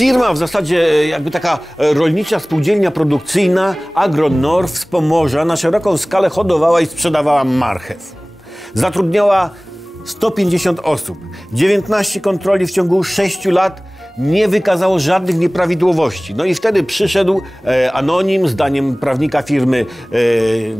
Firma w zasadzie e, jakby taka e, rolnicza spółdzielnia produkcyjna AgroNorth z Pomorza na szeroką skalę hodowała i sprzedawała marchew. Zatrudniała 150 osób. 19 kontroli w ciągu 6 lat nie wykazało żadnych nieprawidłowości. No i wtedy przyszedł e, anonim, zdaniem prawnika firmy, e,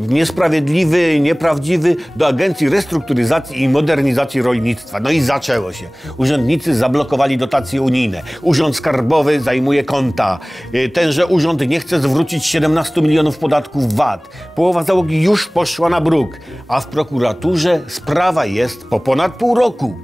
niesprawiedliwy, nieprawdziwy do Agencji Restrukturyzacji i Modernizacji Rolnictwa. No i zaczęło się. Urzędnicy zablokowali dotacje unijne. Urząd Skarbowy zajmuje konta. E, tenże urząd nie chce zwrócić 17 milionów podatków VAT. Połowa załogi już poszła na bruk, a w prokuraturze sprawa jest po ponad pół roku.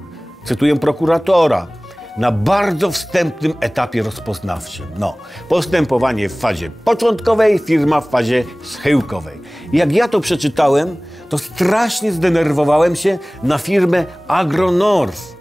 Cytuję prokuratora na bardzo wstępnym etapie rozpoznawczym. No, postępowanie w fazie początkowej, firma w fazie schyłkowej. Jak ja to przeczytałem, to strasznie zdenerwowałem się na firmę AgroNorth.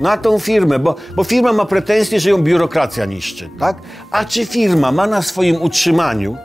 Na tą firmę, bo, bo firma ma pretensje, że ją biurokracja niszczy, tak? A czy firma ma na swoim utrzymaniu,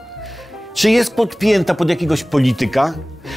czy jest podpięta pod jakiegoś polityka,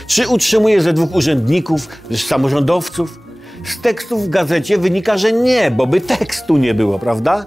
czy utrzymuje ze dwóch urzędników, samorządowców, z tekstów w gazecie wynika, że nie, bo by tekstu nie było, prawda?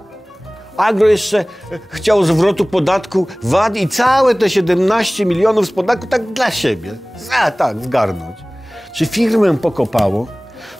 Agro jeszcze chciał zwrotu podatku VAT i całe te 17 milionów z podatku tak dla siebie. A tak, wgarnąć. Czy firmę pokopało?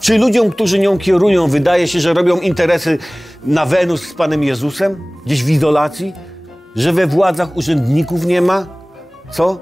Czy ludziom, którzy nią kierują, wydaje się, że robią interesy na Wenus z Panem Jezusem? Gdzieś w izolacji? Że we władzach urzędników nie ma? Co?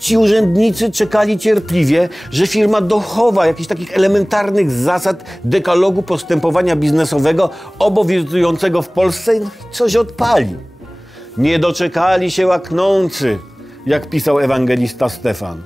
Ci, urzędnicy czekali cierpliwie, że firma dochowa jakichś takich elementarnych zasad dekalogu postępowania biznesowego obowiązującego w Polsce i coś odpali. Nie doczekali się łaknący, jak pisał ewangelista Stefan.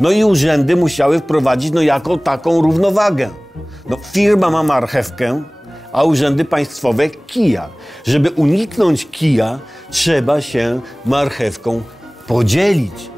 No i urzędy musiały wprowadzić no jako taką równowagę. No firma ma marchewkę, a urzędy państwowe kija. Żeby uniknąć kija, trzeba się marchewką podzielić.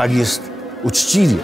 Tak jest uczciwie.